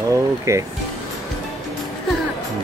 Okay.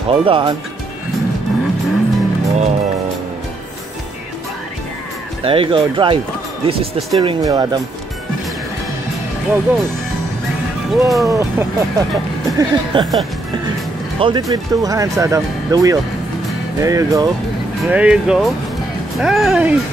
Hold on. Whoa. There you go, drive. This is the steering wheel, Adam. Whoa, go. Whoa. Hold it with two hands, Adam. The wheel. There you go. There you go. Nice.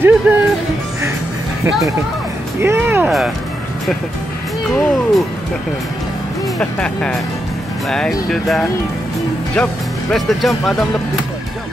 Judah. yeah. cool. nice, Judah. Jump. Press the jump, Adam. Look this one. Jump.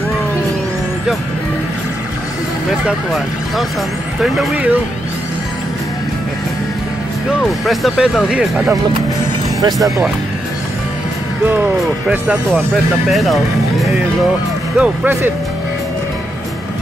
Whoa. Jump. Press that one. Awesome. Turn the wheel. Go. Press the pedal. Here, Adam. Look. Press that one. Go. Press that one. Press the pedal. There you go. Go. Press it.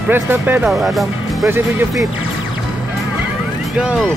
Press the pedal, Adam. Press it with your feet. Go.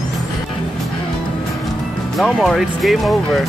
No more. It's game over.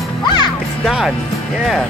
It's done. Yeah.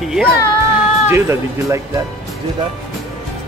yeah. Judah, did you like that? Judah?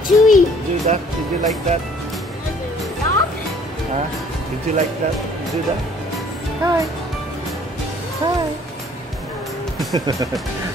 Chewy. Judah, did you like that? Huh? Did you like that? Judah? Hi. Hi.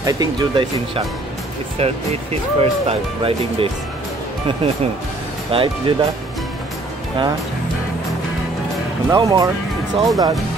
I think Judah is in shock. It's, her, it's his first time riding this. right, Judah? Huh? No more. It's all done.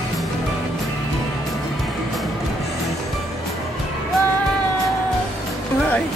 Hi.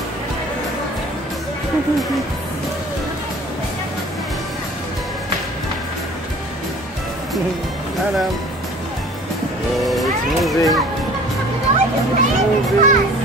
Adam. Oh, it's moving. It's moving.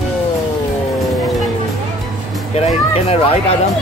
Whoa. Can I can I ride, Adam?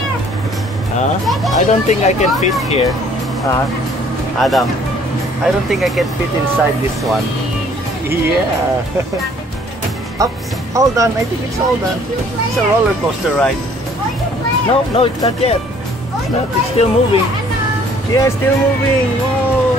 Huh? I don't think I can fit here. Huh? Adam, I don't think I can fit inside this one. Yeah. Ups, all done. I think it's all done. It's a roller coaster ride. No, no, it's not yet. It's not. It's still moving. Yeah, still moving. Whoa.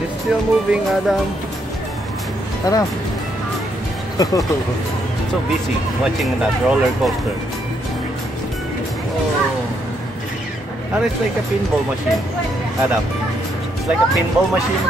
It's still moving, Adam. Adam. so busy watching that roller coaster. Oh. And it's like a pinball machine. Adam. It's like a pinball machine.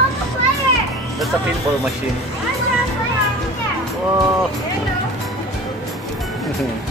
That's a pinball machine. Whoa.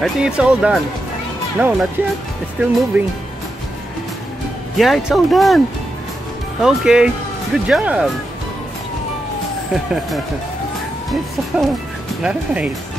I think it's all done. No, not yet. It's still moving. Yeah, it's all done. Okay, good job. it's so nice.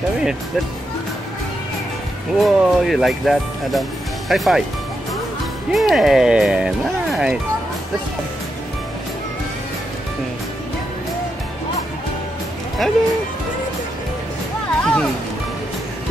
Come here. Let's... Whoa, you like that, Adam? High five. Yeah, nice. Let's... Hmm. Adam.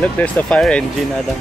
Look, there's the fire engine, Adam.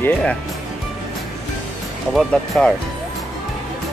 Yeah. How about that car?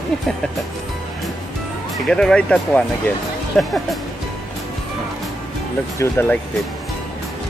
you gotta ride that one again. Look, Judah liked it.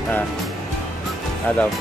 Ah, Adam.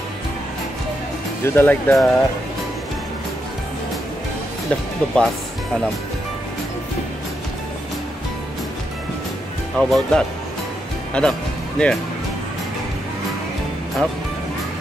Judah like the the the bus, Adam. How about that? Adam, there. Up.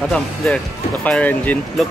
Adam, there. The fire engine. Look.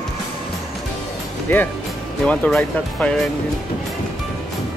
Yeah. You want to ride that fire engine?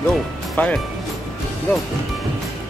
Go. Fire. Go.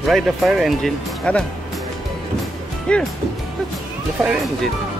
Ride the fire engine. Adam. Here. The fire engine.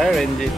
Fire engine.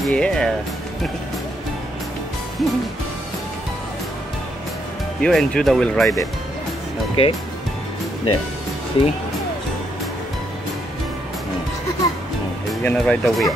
Yeah. you and Judah will ride it. Okay? There. See? Mm. Mm, He's gonna ride the wheel.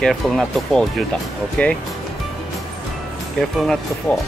Careful not to fall, Judah. Okay? Careful not to fall.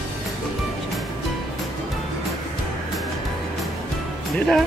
Judah!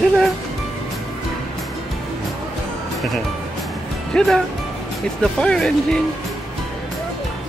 Judah! Judah! It's the fire engine!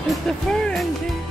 It's the fire engine!